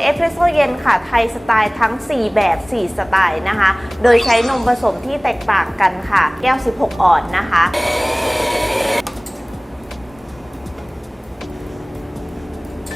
เอสเปรสโซ่เย็นค่ะ ไทยสไตล์ทั้ง 4 แบบ 4 สไตล์นะคะ โดยใช้นมผสมที่แตกต่างกันค่ะ แก้ว 16 ออนนะคะ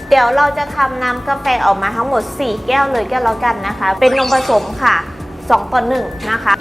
เดี๋ยวเราจะทำน้ำกาแฟออกมาทั้งหมด 4 แก้วเลยก็แล้วกันนะคะ เป็นนมผสมค่ะ 2 ต่อ 1 นะคะ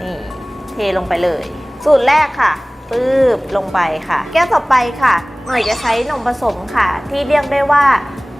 นี่ เทลงไปเลย สูตรแรกค่ะปื๊บลงไปค่ะ แก้วต่อไปค่ะหน่อยจะใช้นมผสมค่ะ ที่เรียกได้ว่า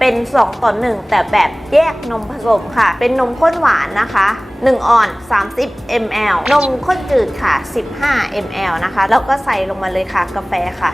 เป็น 2 ต่อ 1 แต่แบบแยกนมผสมค่ะ เป็นนมข้นหวานนะคะ 1 ออน 30 ml นมข้นจืดค่ะ 15 ml นะคะ แล้วก็ใส่ลงมาเลยค่ะ กาแฟค่ะ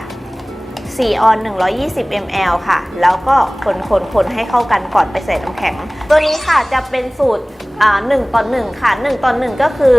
4 ออน 120 ml ค่ะ แล้วก็คนคนคนให้เข้ากันก่อนไปใส่น้ำแข็ง ตัวนี้ค่ะจะเป็นสูตรอ่า1ต่อ1ค่ะ1ต่อ1ก็คือ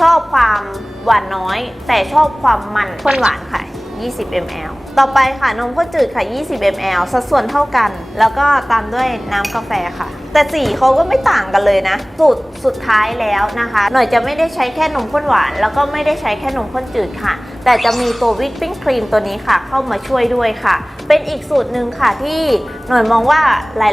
ชอบความหวานน้อย แต่ชอบความมันข้นหวานค่ะ 20 ml ต่อไปค่ะนมข้นจืดค่ะ 20 ml สัดส่วนเท่ากัน แล้วก็ตามด้วยน้ำกาแฟค่ะ แต่สีเขาก็ไม่ต่างกันเลยนะ สูตรสุดท้ายแล้วนะคะ หน่อยจะไม่ได้ใช้แค่นมข้นหวาน แล้วก็ไม่ได้ใช้แค่นมข้นจืดค่ะ แต่จะมีตัววิปปิ้งครีมตัวนี้ค่ะ เข้ามาช่วยด้วยค่ะ เป็นอีกสูตรหนึ่งค่ะที่หน่อยมองว่าหล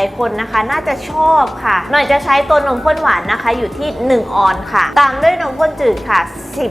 าย ๆ คนนะคะ น่าจะชอบค่ะ หน่อยจะใช้ตัวนมข้นหวานนะคะ อยู่ที่ 1 ออนค่ะ ตามด้วยนมข้นจืดค่ะ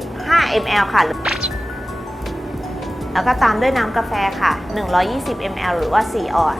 15 ml ค่ะ แล้วก็ตามด้วยน้ำกาแฟค่ะ 120 ml หรือว่า 4 ออน